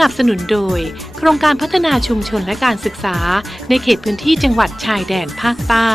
นับสนุนโดย โครงการพัฒนาชุมชนและการศึกษา ในเขตพื้นที่จังหวัดชายแดนภาคใต้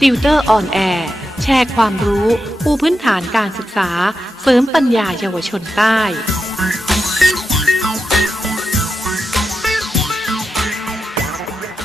ติวเตอร์ออนแอร์แชร์ความรู้ปูพื้นฐานการศึกษา เสริมปัญญาเยาวชนใต้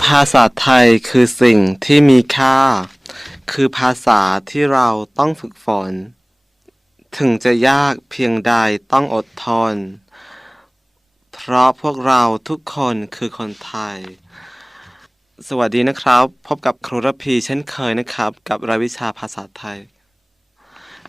ภาษาไทยคือสิ่งที่มีค่า คือภาษาที่เราต้องฝึกฝน ถึงจะยากเพียงใดต้องอดทน เพราะพวกเราทุกคนคือคนไทย สวัสดีนะครับ พบกับครูรพีเช่นเคยนะครับ กับรายวิชาภาษาไทย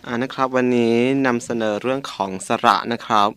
อ่านะครับ วันนี้นำเสนอเรื่องของสระนะครับ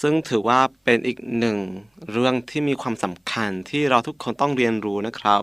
ซึ่งถือว่าเป็นอีกหนึ่งเรื่องที่มีความสำคัญที่เราทุกคนต้องเรียนรู้นะครับ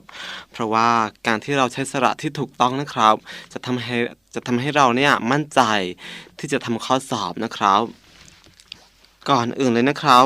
เพราะว่าการที่เราใช้สระที่ถูกต้องนะครับ จะทำให้จะทำให้เราเนี่ยมั่นใจที่จะทำข้อสอบนะครับ ก่อนอื่นเลยนะครับ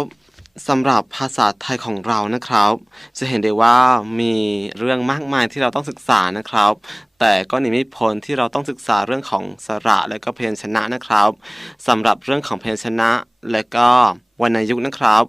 สำหรับภาษาไทยของเรานะครับ จะเห็นได้ว่ามีเรื่องมากมายที่เราต้องศึกษานะครับ แต่ก็หนีไม่พ้นที่เราต้องศึกษาเรื่องของสระและก็พยัญชนะนะครับสำหรับเรื่องของพยัญชนะและก็วรรณยุกต์นะครับ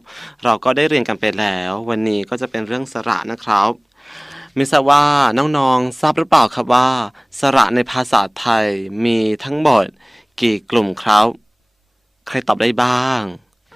เราก็ได้เรียนกันไปแล้ว วันนี้ก็จะเป็นเรื่องสระนะครับไม่ทราบว่าน้องๆทราบหรือเปล่าครับว่า สระในภาษาไทยมีทั้งหมดกี่กลุ่มครับ ใครตอบได้บ้าง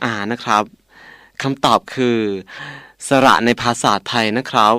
อ่านะครับ คำตอบคือ สระในภาษาไทยนะครับ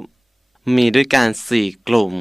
มีด้วยกัน4กลุ่ม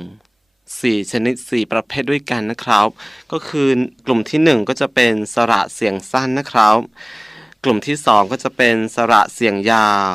4 ชนิด 4 ประเภทด้วยกันนะครับ ก็คือกลุ่มที่ 1 ก็จะเป็นสระเสียงสั้นนะครับ กลุ่มที่ 2 ก็จะเป็นสระเสียงยาว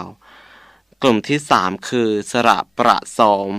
กลุ่มที่ 3 คือสระประสม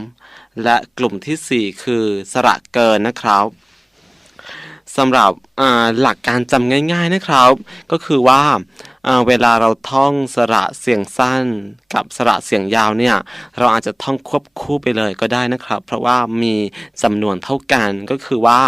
และกลุ่มทีสี่4 คือสระเกินนะครับสำหรับหลักการจำง่าย ๆนะครับ ก็คือว่า เวลาเราท่องสระเสียงสั้นกับสระเสียงยาวเนี่ยเราอาจจะท่องควบคู่ไปเลยก็ได้นะครับ เพราะว่ามีจำนวนเท่ากันก็คือว่า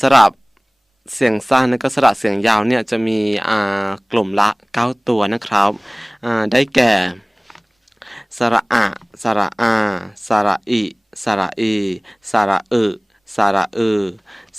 สระเสียงสั้นและก็สระเสียงยาวเนี่ยจะมีกลุ่มละ 9 ตัวนะครับได้แก่สระอะสระอาสระอิสระอีสระอึสระอือ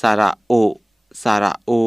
สระอุสระอู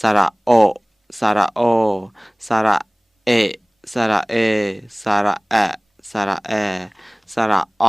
สระโอ สระโอ สระเอ สระเอ สระแอ สระแอ สระอ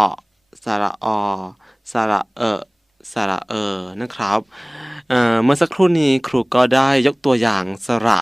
สระอสระเอสระเอนะครับเมื่อสักครู่นี้ครูก็ได้ยกตัวอย่างสระ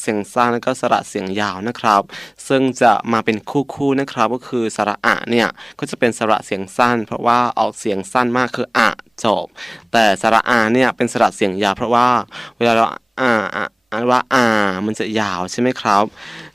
เสียงสั้นแล้วก็สระเสียงยาวนะครับ ซึ่งจะมาเป็นคู่ๆนะครับ ก็คือสระอะเนี่ยก็จะเป็นสระเสียงสั้น เพราะว่าออกเสียงสั้นมากคืออะจบ แต่สระอาเนี่ยเป็นสระเสียงยาวเพราะว่าเวลาเราอ่า อ่านว่าอามันจะยาวใช่ไหมครับ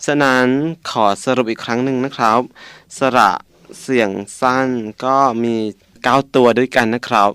ฉะนั้นขอสรุปอีกครั้งหนึ่งนะครับ สระเสียงสั้นก็มี 9 ตัวด้วยกันนะครับ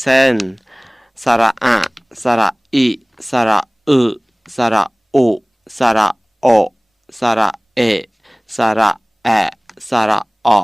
เช่น สระอะ สระอิ สระอึ สระอุ สระโอ สระเอ สระแอ สระออ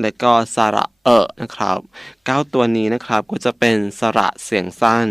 และก็สระเอนะครับ 9 ตัวนี้นะครับก็จะเป็นสระเสียงสั้น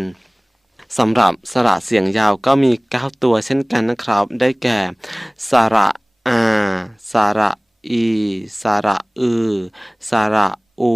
สำหรับสระเสียงยาวก็มี 9 ตัวเช่นกันนะครับ ได้แก่ สระอาสระอีสระอือสระอู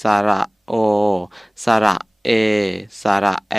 สระโอสระเอสระแอ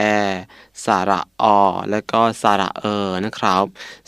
สระอและก็สระเออนะครับ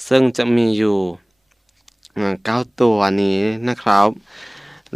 ซึ่งจะมีอยู่9ตัวนี้นะครับ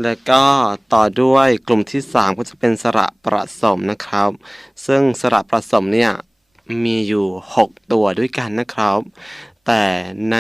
แล้วก็ต่อด้วยกลุ่มที่ 3 ก็จะเป็นสระประสมนะครับ ซึ่งสระประสมเนี่ย มีอยู่ 6 ตัวด้วยกันนะครับ แต่ใน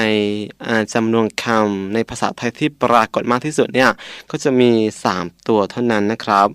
จำนวนคำในภาษาไทยที่ปรากฏมากที่สุดเนี่ย ก็จะมี 3 ตัวเท่านั้นนะครับ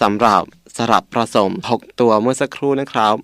สำหรับสระผสม 6 ตัวเมื่อสักครู่นะครับ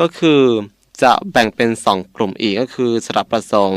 ก็คือจะแบ่งเป็น 2 กลุ่มอีกก็คือสระผสม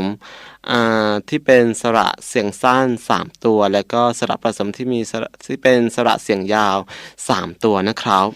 ที่เป็นสระเสียงสั้น 3 ตัว แล้วก็สระผสมที่มีที่เป็นสระเสียงยาว 3 ตัวนะครับ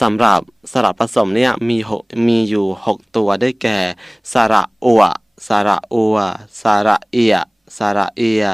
สำหรับสระผสมเนี่ยมีมีอยู่ 6 ตัวได้แก่ สระอัว สระอัว สระเอีย สระเอีย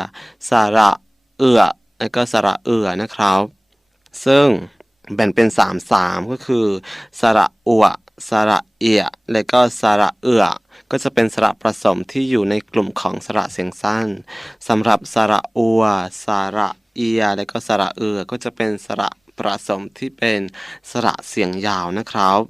สระเอือแล้วก็สระเอือนะครับ ซึ่งแบ่งเป็น 3 3 ก็คือ สระอัว สระเอีย และก็สระเอือก็จะเป็นสระผสมที่อยู่ในกลุ่มของสระเสียงสั้นสำหรับสระอัว สระเอีย และก็สระเอือก็จะเป็นสระ ผสมที่เป็นสระเสียงยาวนะครับ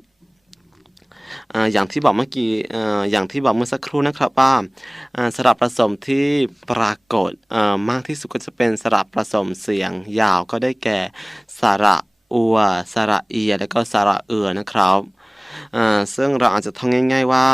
อย่างที่บอกเมื่อกี้อย่างที่บอกเมื่อสักครู่นะครับว่าสระผสมที่ปรากฏมากที่สุดก็จะเป็นสระผสมเสียงยาวก็ได้แก่สระอัวสระเอีย และก็สระเอือนะครับซึ่งเราอาจจะท่องง่าย ๆว่า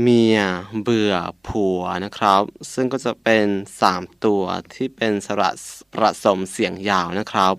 เมีย เบื่อ ผัวนะครับ ซึ่งก็จะเป็น 3 ตัวที่เป็นสระผสมเสียงยาวนะครับ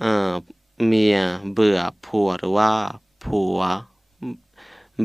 เอ่อเมีย เบื่อ ผัว หรือว่า ผัว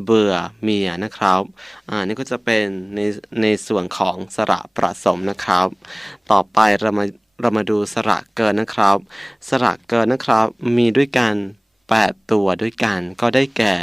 เบื่อ เมีย นะครับ อ่า นี่ก็จะเป็นในในส่วนของสระผสมนะครับ ต่อไปเรามาเรามาดูสระเกินนะครับ สระเกินนะครับ มีด้วยกัน 8 ตัวด้วยกัน ก็ได้แก่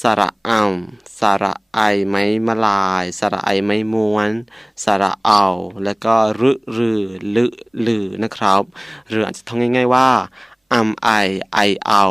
สระอ่ำสระไอไม้มลาย สระไอไม้ม้วน สระเอา แล้วก็รึรือ ลึลือนะครับหรืออาจจะท่องง่าย ๆว่าอ่ำไอไอเอา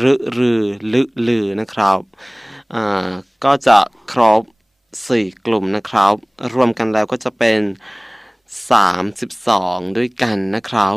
รึรือลึลือนะครับอ่าก็จะครบ 4 กลุ่มนะครับ รวมกันแล้วก็จะเป็น 32 ด้วยกันนะครับ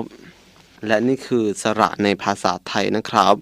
และนี่คือสระในภาษาไทยนะครับ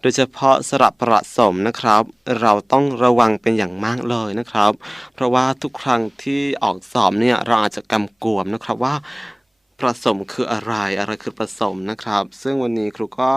โดยเฉพาะสระประสมนะครับ เราต้องระวังเป็นอย่างมากเลยนะครับ เพราะว่าทุกครั้งที่ออกสอบเนี่ยเราอาจจะกำกวมนะครับว่าประสมคืออะไรอะไรคือประสมนะครับ ซึ่งวันนี้ครูก็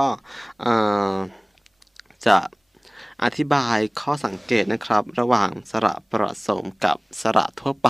จะอธิบายข้อสังเกตนะครับ ระหว่างสระประสมกับสระทั่วไป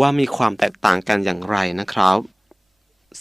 ว่ามีความแตกต่างกันอย่างไรนะครับ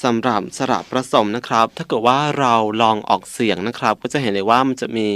สำหรับสระผสมนะครับ ถ้าเกิดว่าเราลองออกเสียงนะครับ ก็จะเห็นเลยว่ามันจะมี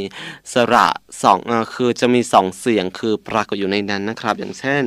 สระสองอ่อคือจะมีสองเสียงคือปรากฏอยู่ในนั้นนะครับ อย่างเช่น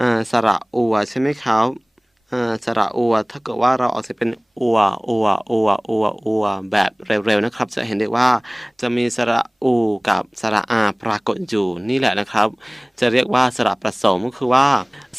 อ่อสระอัวใช่ไหมครับอ่อสระอัว ถ้าเกิดว่าเราออกเสียงเป็นอัวอัวอัวอัวอัวแบบเร็วๆนะครับ จะเห็นได้ว่าจะมีสระอูกับสระอาปรากฏอยู่นี่แหละนะครับ จะเรียกว่าสระผสมก็คือว่า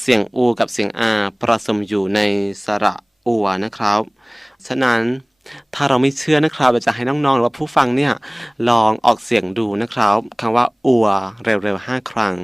เสียงอูกับเสียงอาผสมอยู่ในสระ อัวนะครับ ฉะนั้นถ้าเราไม่เชื่อนะครับเราจะให้น้องๆหรือว่าผู้ฟังเนี่ยลองออกเสียงดูนะครับคำว่าอัวเร็วๆห้าครั้ง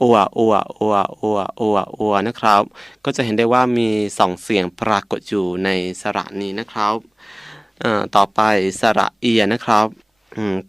อัวอัวอัวอัวอัวอัวนะครับ ก็จะเห็นได้ว่ามีสองเสียงปรากฏอยู่ในสระนี้นะครับต่อไปสระเอียนะครับ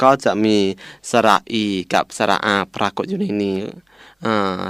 ก็จะมีสระอีกับสระอาปรากฏอยู่ในนี้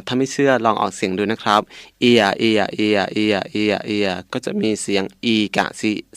ถ้าไม่เชื่อลองออกเสียงดูนะครับ เอีย เอีย เอีย เอีย เอีย เอีย ก็จะมีเสียง e กับ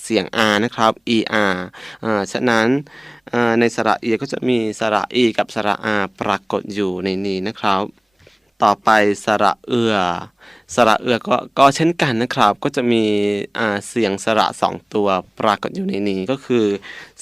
เสียง r นะครับ e r อ่าฉะนั้นในสระเอียก็จะมีสระ e กับสระ r ปรากฏอยู่ในนี้นะครับ ต่อไปสระเอือ สระเอือก็ก็เช่นกันนะครับ ก็จะมีเสียงสระสองตัวปรากฏอยู่ในนี้ก็คือ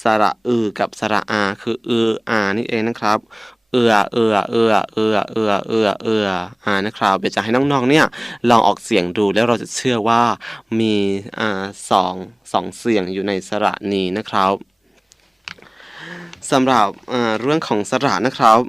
สระอือกับสระอา คืออืออานี่เองนะครับ เอือเอือเอือเอือเอือเอือเอืออ่านะครับเดี๋ยวจะให้น้องๆเนี่ยลองออกเสียงดูแล้วเราจะเชื่อว่ามีอ่าสองสองเสียงอยู่ในสระนี้นะครับสำหรับอ่าเรื่องของสระนะครับ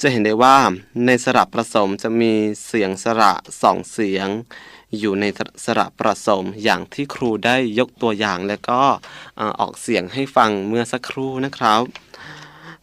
จะเห็นได้ว่าในสระผสมจะมีเสียงสระสองเสียง อยู่ในสระผสมอย่างที่ครูได้ยกตัวอย่าง และก็อ่อออกเสียงให้ฟังเมื่อสักครู่นะครับ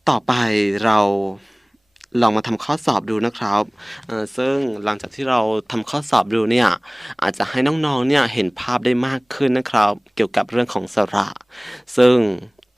ต่อไปเราลองมาทำข้อสอบดูนะครับซึ่งหลังจากที่เราทำข้อสอบดูเนี่ยอาจจะให้น้องๆเนี่ยเห็นภาพได้มากขึ้นนะครับ เกี่ยวกับเรื่องของสระ ซึ่ง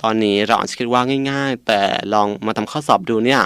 ตอนนี้เราอาจจะคิดว่าง่าย ๆ แต่ลองมาทำข้อสอบดูเนี่ย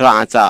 เราอาจจะ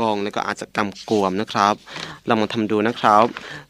งงแล้วก็อาจจะกำกวมนะครับ ลองมาทำดูนะครับ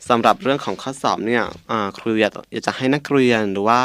สำหรับเรื่องของข้อสอบเนี่ยครูอยากอยากจะให้นักเรียนหรือว่า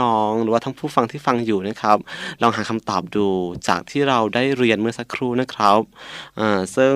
น้องๆ หรือว่าทั้งผู้ฟังที่ฟังอยู่นะครับ ลองหาคำตอบดูจากที่เราได้เรียนเมื่อสักครู่นะครับซึ่ง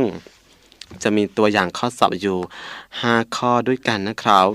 จะมีตัวอย่างข้อสอบอยู่ 5 ข้อด้วยกันนะครับ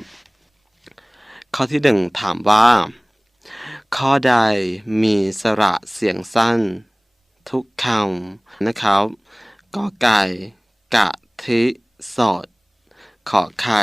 ข้อที่ 1 ถามว่า ข้อใดมีสระเสียงสั้น ทุกคำนะครับกอไก่กะทิ สอด ขอไข่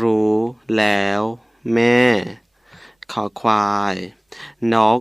รู้แล้ว แม่ ขอควาย นก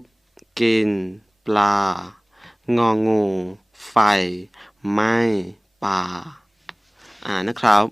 กิน ปลา งองู ไฟ ไหม้ป่า อ่านะครับ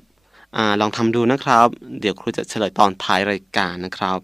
อลองทำดูนะครับ เดี๋ยวครูจะเฉลยตอนท้ายรายการนะครับ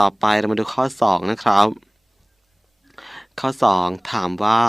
ต่อไปเรามาดูข้อ 2 นะครับ ข้อ 2 ถามว่า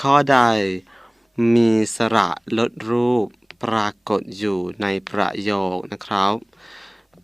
ข้อใด มีสระลดรูปปรากฏอยู่ในประโยคนะครับ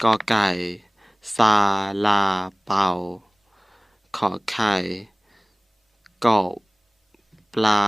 กอไก่ ซาลาเป่าขอไข่กบปลา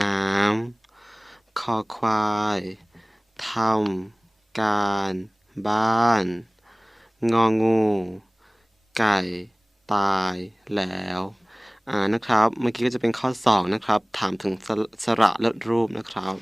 น้ำ คอควายทำการ บ้าน งองู ไก่ ตายแล้ว อ่านะครับ เมื่อกี้ก็จะเป็นข้อ 2 นะครับ ถามถึงสระสระลดรูปนะครับ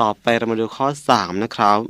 ต่อไปเรามาดูข้อ 3 นะครับ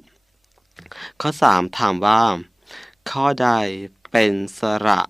ข้อ 3 ถามว่า ข้อใดเป็นสระ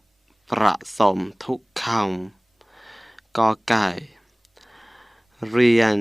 ประสมทุกคำกอไก่ เรียน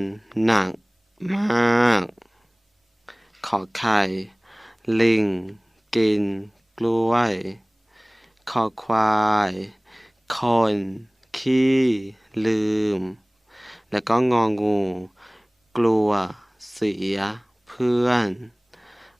หนักมาก ขอไข่ ลิง กิน กล้วย คอควาย คน ขี้ลืม แล้วก็งองู กลัว เสีย เพื่อน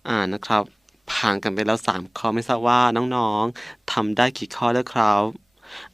อ่านนะครับ ผ่านกันไปแล้ว 3 ข้อไม่ทราบว่าน้องๆทำได้กี่ข้อแล้วครับ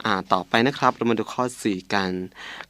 อ่าต่อไปนะครับเรามาดูข้อ 4 กัน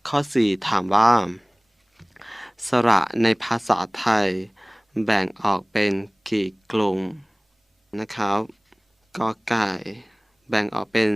ข้อ 4 ถามว่า สระในภาษาไทย แบ่งออกเป็นกี่กลุ่มนะครับกอไก่ แบ่งออกเป็น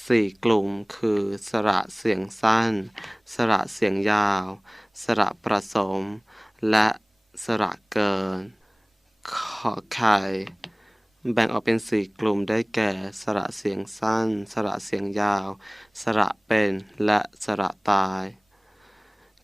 4กลุ่มคือ สระเสียงสั้น สระเสียงยาว สระประสม และสระเกิน ขอไข่แบ่งออกเป็น4กลุ่มได้แก่ สระเสียงสั้น สระเสียงยาว สระเป็น และสระตาย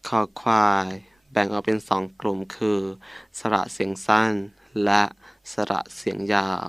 คอควาย แบ่งออกเป็นสองกลุ่มคือ สระเสียงสั้น และสระเสียงยาว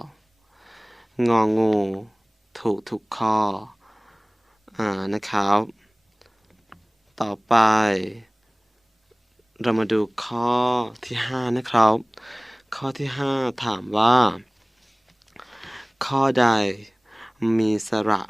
งองู ถูกทุกข้ออนะครับ ต่อไป เรามาดูข้อที่ 5 นะครับ ข้อที่ 5 ถามว่า ข้อใดมีสระ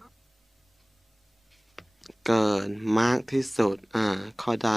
เกินมากที่สุด อ่า ข้อใด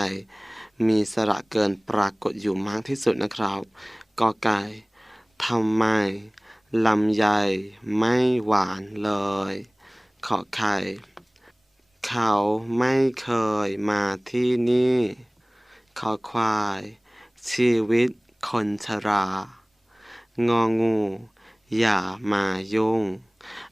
มีสระเกินปรากฏอยู่มากที่สุดนะครับ กอไก่ทำไม ลำไยไม่หวานเลย ขอไข่ เขาไม่เคยมาที่นี่ ขอควาย ชีวิตคนชรา งองู อย่ามายุ่ง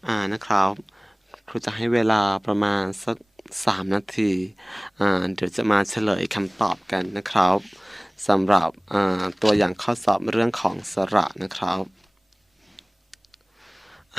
อ่านะครับ ครูจะให้เวลาประมาณสัก3นาที อ่า เดี๋ยวจะมาเฉลยคำตอบกันนะครับสำหรับตัวอย่างข้อสอบเรื่องของสระนะครับ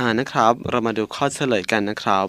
อ่านะครับ เรามาดูข้อเฉลยกันนะครับ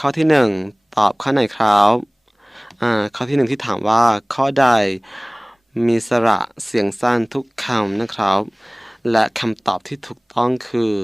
ข้อที่ 1 ตอบข้อไหนครับอ่าข้อที่ 1 ที่ถามว่า ข้อใดมีสระเสียงสั้นทุกคำนะครับ และคำตอบที่ถูกต้องคือ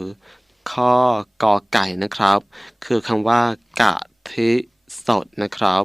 ข้อกอไก่นะครับ คือคำว่ากะทิสดนะครับ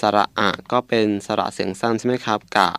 สระอะก็เป็นสระเสียงสั้นใช่ไหมครับกะ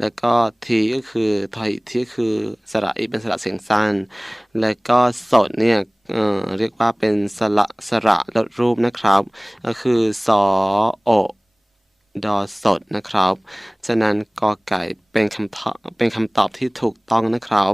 แล้วก็ทีก็คือทอยทีก็คือสระอีเป็นสระเสียงสั้น แล้วก็สดเนี่ยเอ่อเรียกว่าเป็นสระสระลดรูปนะครับ ก็คือสอโอดอสดนะครับ ฉะนั้นกอไก่เป็นคำตอบเป็นคำตอบที่ถูกต้องนะครับ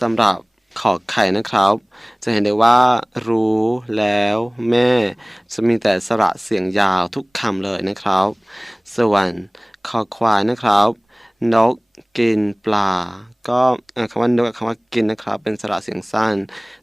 สำหรับ ขอไข่นะครับ จะเห็นได้ว่ารู้แล้วแม่ จะมีแต่สระเสียงยาวทุกคำเลยนะครับ ส่วนคอควายนะครับ นกกินปลา ก็คำว่านกกับคำว่ากินนะครับ เป็นสระเสียงสั้น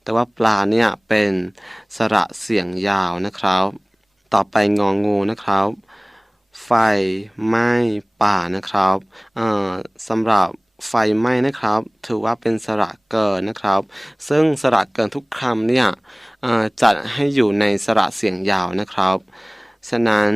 แต่ว่าปลาเนี่ยเป็นสระเสียงยาวนะครับ ต่อไปงองงูนะครับ ไฟไหม้ป่านะครับเอ่อสำหรับ ไฟไหม้นะครับ ถือว่าเป็นสระเกินนะครับ ซึ่งสระเกินทุกคำเนี่ยจัดให้อยู่ในสระเสียงยาวนะครับ ฉะนั้น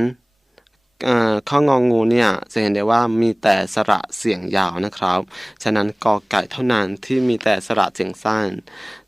ข้ององูเนี่ยจะเห็นได้ว่ามีแต่สระเสียงยาวนะครับ ฉะนั้นกอไก่เท่านั้นที่มีแต่สระเสียงสั้น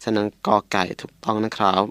ฉะนั้นกอไก่ถูกต้องนะครับ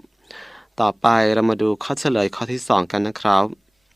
ต่อไปเรามาดูข้อเฉลยข้อที่ 2 กันนะครับ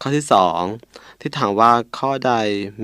ข้อที่ 2 ที่ถามว่าข้อใด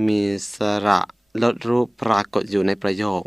มีสระ ลดรูปปรากฏอยู่ในประโยค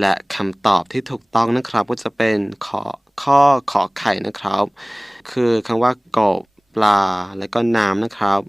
และคำตอบที่ถูกต้องนะครับ ก็จะเป็นขอข้อขอไข่นะครับ คือคำว่ากบปลาและก็น้ำนะครับ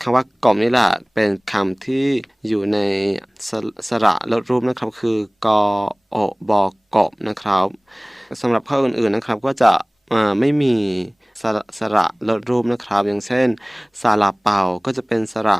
คำว่ากบนี่แหละเป็นคำที่อยู่ในสสระลดรูปนะครับ คือกอโบอกบนะครับสำหรับข้ออื่นๆนะครับก็จะไม่มีสระสระลดรูปนะครับ อย่างเช่นซาลาเปาก็จะเป็นสระ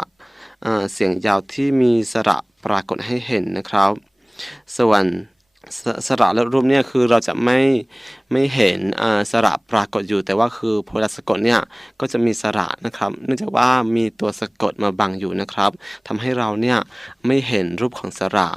เสียงยาวที่มีสระปรากฏให้เห็นนะครับ ส่วนสสระแลดรูปเนี่ยคือเราจะไม่ไม่เห็นสระปรากฏอยู่ แต่ว่าคือพลสะกดเนี่ยก็จะมีสระนะครับ เนื่องจากว่ามีตัวสะกดมาบังอยู่นะครับทำให้เราเนี่ยไม่เห็นรูปของสระ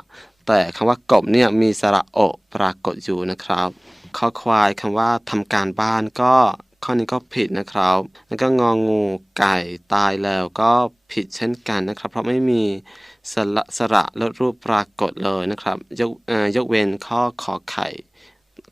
แต่คำว่ากบเนี่ยมีสระโอปรากฏอยู่นะครับ ข้อควายคำว่าทำการบ้านก็ ข้อนี้ก็ผิดนะครับ แล้วก็งองูไก่ตายแล้วก็ผิดเช่นกันนะครับ เพราะไม่มีสระสระลดรูปปรากฏเลยนะครับ ยกเอ่อยกเว้นข้อขอไข่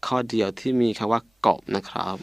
ข้อเดียวที่มีคำว่ากบนะครับ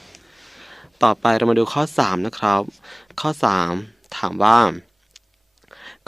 ต่อไปเรามาดูข้อ 3 นะครับ ข้อ 3 ถามว่า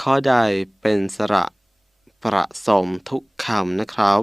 ข้อใดเป็นสระประสมทุกคำนะครับ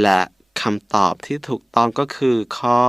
และคำตอบที่ถูกต้องก็คือข้อ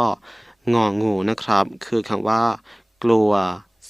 งองูนะครับ คือคำว่า กลัว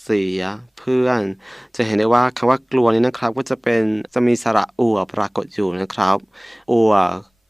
เสีย เพื่อน จะเห็นได้ว่าคำว่ากลัวนี้นะครับ ก็จะเป็นจะมีสระอัวปรากฏอยู่นะครับอัว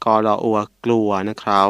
กอรออัวกลัวนะครับ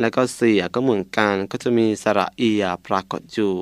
แล้วก็เสียก็เหมือนกัน ก็จะมีสระเอียปรากฏอยู่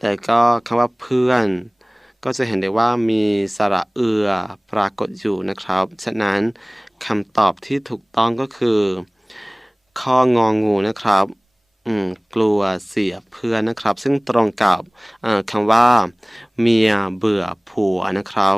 แล้วก็คำว่าเพื่อนก็จะเห็นได้ว่ามีสระเอือปรากฏอยู่นะครับ ฉะนั้นคำตอบที่ถูกต้องก็คือ ข้ององูนะครับ อืมกลัวเสียเพื่อนนะครับ ซึ่งตรงกับคำว่า เมียเบื่อผัวนะครับ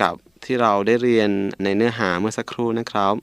กับที่เราได้เรียนในเนื้อหาเมื่อสักครู่นะครับ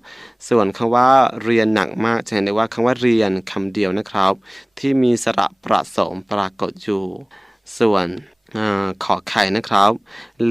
ส่วนคำว่าเรียนหนักมากจะเห็นได้ว่าคำว่าเรียนคำเดียวนะครับ ที่มีสระประสมปรากฏอยู่ ส่วนอขอไข่นะครับ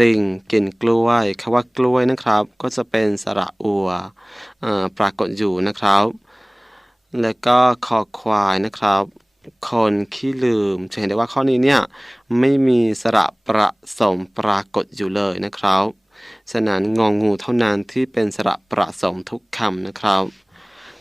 ลิงกินกล้วยคำว่ากล้วยนะครับ ก็จะเป็นสระอัวอปรากฏอยู่นะครับ แล้วก็คอควายนะครับ คนขี้ลืม จะเห็นได้ว่าข้อนี้เนี่ยไม่มีสระประสมปรากฏอยู่เลยนะครับ ฉะนั้นงองูเท่านั้นที่เป็นสระประสมทุกคำนะครับ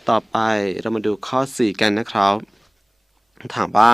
ต่อไปเรามาดูข้อ 4 กันนะครับ ถามว่า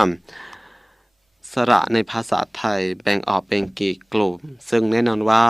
สระในภาษาไทยแบ่งออกเป็นกี่กลุ่ม ซึ่งแน่นอนว่า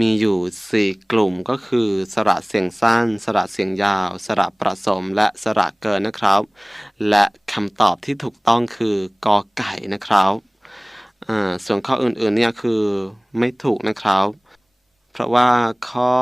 มีอยู่ 4 กลุ่มก็คือ สระเสียงสั้น สระเสียงยาว สระประสมและสระเกินนะครับ และคำตอบที่ถูกต้องคือกอไก่นะครับส่วนข้ออื่นๆเนี่ยคือไม่ถูกนะครับ เพราะว่าข้อ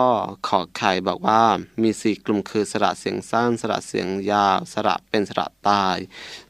ขอไข่บอกว่ามี4กลุ่มคือสระเสียงสั้น สระเสียงยาว สระเป็นสระตาย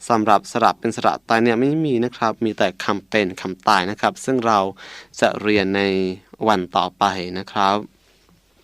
สำหรับสระเป็นสระตายเนี่ยไม่มีนะครับ มีแต่คำเป็นคำตายนะครับ ซึ่งเราจะเรียนในวันต่อไปนะครับ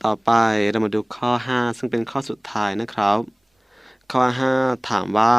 ต่อไปเรามาดูข้อ 5 ซึ่งเป็นข้อสุดท้ายนะครับ ข้อ 5 ถามว่า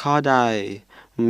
ข้อใด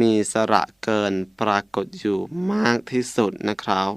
มีสระเกินปรากฏอยู่มากที่สุดนะครับ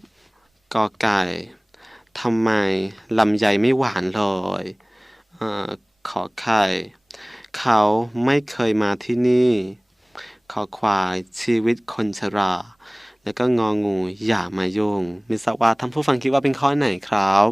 กอไก่ ทำไมลำไยไม่หวานเลยออขอไข่ เขาไม่เคยมาที่นี่ ขอควายชีวิตคนชรา แล้วก็งองูอย่ามายุ่งมิสวาท่านผู้ฟังคิดว่าเป็นข้อไหนครับ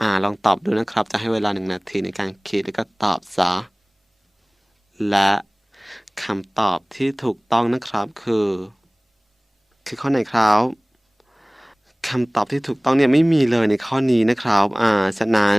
อ่าลองตอบดูนะครับ จะให้เวลาหนึ่งนาทีในการคิดแล้วก็ตอบซะ และคำตอบที่ถูกต้องนะครับคือ คือข้อไหนครับ คำตอบที่ถูกต้องเนี่ยไม่มีเลยในข้อนี้นะครับอ่าฉะนั้น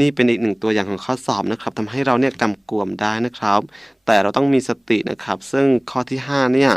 นี่เป็นอีกหนึ่งตัวอย่างของข้อสอบนะครับทำให้เราเนี่ยกำกวมได้นะครับ แต่เราต้องมีสตินะครับ ซึ่งข้อที่ 5 เนี่ย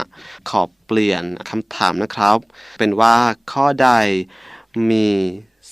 ขอเปลี่ยนคำถามนะครับ เป็นว่าข้อใดมี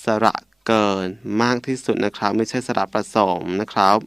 สระเกินมากที่สุดนะครับ ไม่ใช่สระประสมนะครับ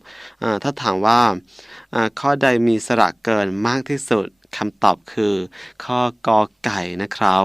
อ่าถ้าถามว่าอ่าข้อใดมีสระเกินมากที่สุดคำตอบคือ ข้อกอไก่นะครับ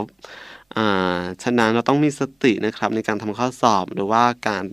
ฉะนั้นเราต้องมีสตินะครับในการทำข้อสอบหรือว่าการ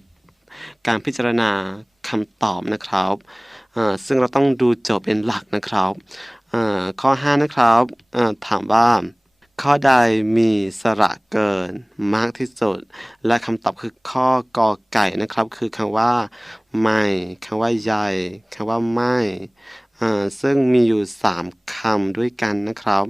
การพิจารณาคำตอบนะครับซึ่งเราต้องดูโจทย์เป็นหลักนะครับข้อ 5 นะครับถามว่า ข้อใดมีสระเกินมากที่สุด และคำตอบคือข้อกอไก่นะครับ คือคำว่า ไม่คำว่าใหญ่คำว่าไม่ ซึ่งมีอยู่ 3คำด้วยกันนะครับ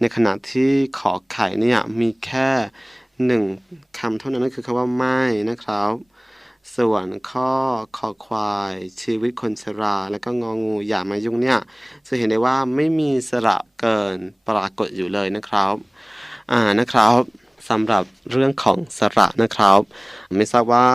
ในขณะที่ขอไข่เนี่ยมีแค่หนึ่งคำเท่านั้นก็คือคำว่าไม่นะครับ ส่วนข้อคอควาย ชีวิตคนชรา แล้วก็งองูอย่ามายุ่งเนี่ยจะเห็นได้ว่าไม่มีสระเกินปรากฏอยู่เลยนะครับอ่านะครับสำหรับเรื่องของสระนะครับ ไม่ทราบว่า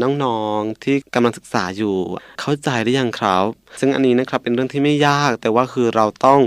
น้องๆที่กำลังศึกษาอยู่ เข้าใจหรือยังครับ ซึ่งอันนี้นะครับเป็นเรื่องที่ไม่ยากแต่ว่าคือเราต้อง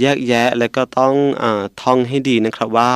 แยกแยะและก็ต้องอท่องให้ดีนะครับว่า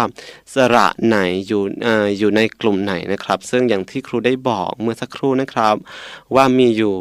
สระไหนอยู่ออยู่ในกลุ่มไหนนะครับ ซึ่งอย่างที่ครูได้บอกเมื่อสักครู่นะครับ ว่ามีอยู่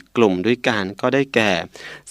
4กลุ่มด้วยกันก็ได้แก่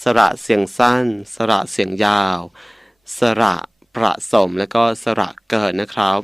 สระเสียงสั้น สระเสียงยาว สระประสมและก็สระเกิดนะครับ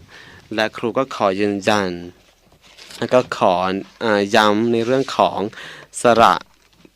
และครูก็ขอยืนยัน แล้วก็ขออย้ำในเรื่องของสระ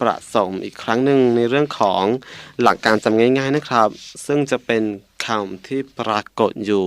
ประสมอีกครั้งหนึ่งในเรื่องของหลักการจำง่ายๆนะครับ ซึ่งจะเป็นคำที่ปรากฏอยู่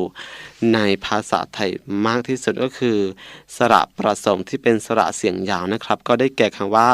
ในภาษาไทยมากที่สุดก็คือ สระประสมที่เป็นสระเสียงยาวนะครับ ก็ได้แก่คำว่า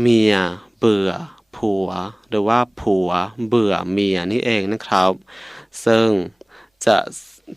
เมีย เบื่อ ผัว หรือว่าผัว เบื่อเมียนี่เองนะครับ ซึ่งจะ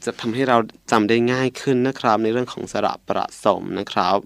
จะทำให้เราจำได้ง่ายขึ้นนะครับ ในเรื่องของสระประสมนะครับ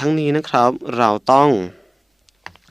ทั้งนี้นะครับเราต้อง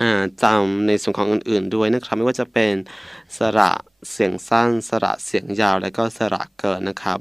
อาจำในส่วนของอื่น ๆ ด้วยนะครับ ไม่ว่าจะเป็นสระเสียงสั้น สระเสียงยาว และก็สระเกินนะครับ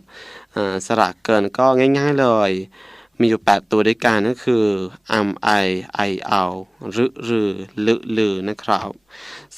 สระเกินก็ง่าย ๆ เลย มีอยู่ 8 ตัวด้วยกันก็คืออัมไอไอเอารึรือลึลือนะครับ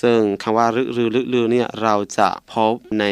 ซึ่งคำว่ารึรือลึลือเนี่ยเราจะพบใน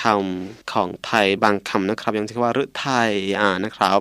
คำของไทยบางคำนะครับ อย่างเช่นว่ารึไทยอ่านะครับ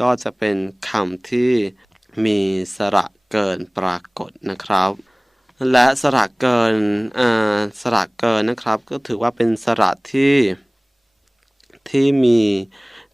ก็จะเป็นคำที่มีสระเกินปรากฏนะครับและสระเกินอ่าสระเกินนะครับ ก็ถือว่าเป็นสระที่ที่มี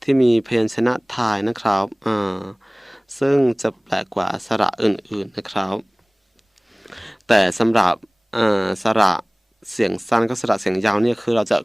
ที่มีพยัญชนะทายนะครับอ่าซึ่งจะแปลกกว่าสระอื่นๆนะครับ แต่สำหรับอ่าสระเสียงสั้นก็สระเสียงยาวเนี่ยคือเราจะ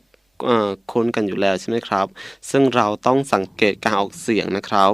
อ่อคุ้นกันอยู่แล้วใช่ไหมครับ ซึ่งเราต้องสังเกตการออกเสียงนะครับ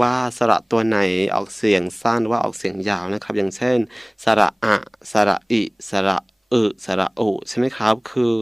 ว่าสระตัวไหนออกเสียงสั้นว่าออกเสียงยาวนะครับ อย่างเช่น สระอะสระอิสระอึสระอุใช่ไหมครับ คือ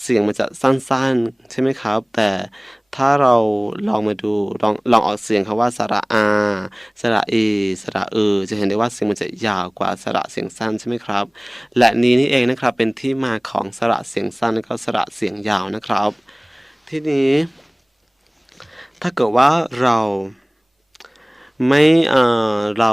เสียงมันจะสั้นๆ ใช่ไหมครับ แต่ ถ้าเราลองมาดูลองลองออกเสียงคำว่าสระอาสระเอสระอือจะเห็นได้ว่าเสียงมันจะยาวกว่าสระเสียงสั้นใช่ไหมครับ และนี้นี่เองนะครับเป็นที่มาของสระเสียงสั้นและก็สระเสียงยาวนะครับ ทีนี้ ถ้าเกิดว่าเราไม่เออเรา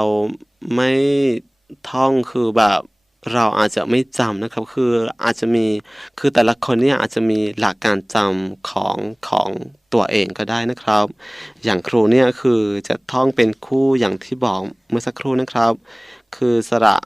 ไม่ท่องคือแบบเราอาจจะไม่จำนะครับ คืออาจจะมี คือแต่ละคนเนี่ยอาจจะมีหลักการจำของของ ตัวเองก็ได้นะครับ อย่างครูเนี่ยคือจะท่องเป็นคู่อย่างที่บอกเมื่อสักครู่นะครับ คือสระ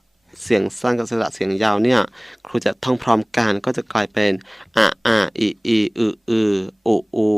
เสียงสั้นกับสระเสียงยาวเนี่ยครูจะท่องพร้อมกันก็จะกลายเป็นอะอาอีอีอืออืออูอู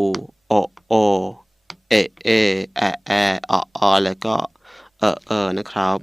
โอโอเอเอแอแออออแล้วก็เออเออนะครับ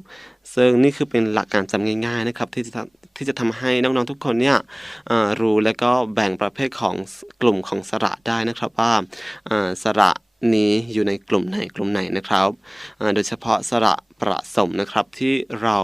ซึ่งนี่คือเป็นหลักการจำง่ายๆนะครับ ที่จะ ที่จะทำให้น้องๆทุกคนเนี่ยรู้และก็แบ่งประเภทของกลุ่มของสระได้นะครับว่าสระนี้อยู่ในกลุ่มไหนกลุ่มไหนนะครับโดยเฉพาะสระประสมนะครับที่เรา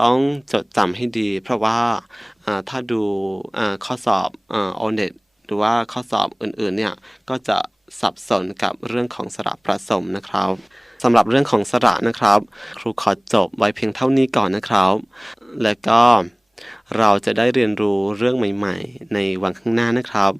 ต้องจดจำให้ดี เพราะว่าถ้าดูข้อสอบเอ่อ o n e t หรือว่าข้อสอบอื่นๆเนี่ยก็จะสับสนกับเรื่องของสระประสมนะครับสำหรับเรื่องของสระนะครับ ครูขอจบไว้เพียงเท่านี้ก่อนนะครับ และก็ เราจะได้เรียนรู้เรื่องใหม่ ๆ ในวันข้างหน้านะครับ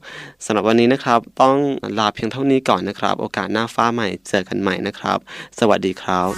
สำหรับวันนี้นะครับ ต้องลาเพียงเท่านี้ก่อนนะครับ โอกาสหน้าฟ้าใหม่เจอกันใหม่นะครับ สวัสดีครับ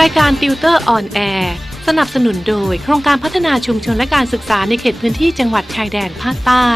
รายการติวเตอร์ออนแอร์สนับสนุนโดย โครงการพัฒนาชุมชนและการศึกษาในเขตพื้นที่จังหวัดชายแดนภาคใต้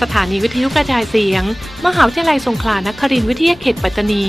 สถานีวิทยุกระจายเสียง มหาวิทยาลัยสงขลานครินทร์วิทยาเขตปัตตานี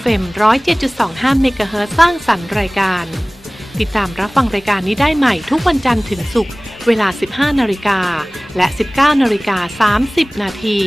FM 107.25เมกะเฮิรตซ์สร้างสรรค์รายการ ติดตามรับฟังรายการนี้ได้ใหม่ทุกวันจันทร์ถึงศุกร์เวลา 15 นาฬิกา และ 19 นาฬิกา 30 นาที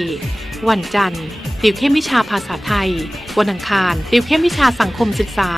วันจันทร์ ติวเข้มวิชาภาษาไทย วันอังคาร ติวเข้มวิชาสังคมศึกษา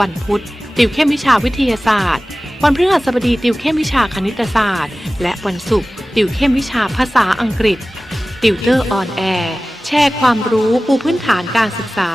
วันพุธ ติวเข้มวิชาวิทยาศาสตร์ วันพฤหัสบดีติวเข้มวิชาคณิตศาสตร์ และวันศุกร์ติวเข้มวิชาภาษาอังกฤษ ติวเตอร์ออนแอร์แชร์ความรู้ปูพื้นฐานการศึกษา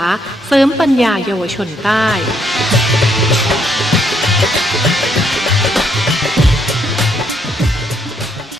เสริมปัญญาเยาวชนใต้